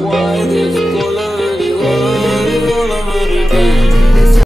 Why this color, color, color, color,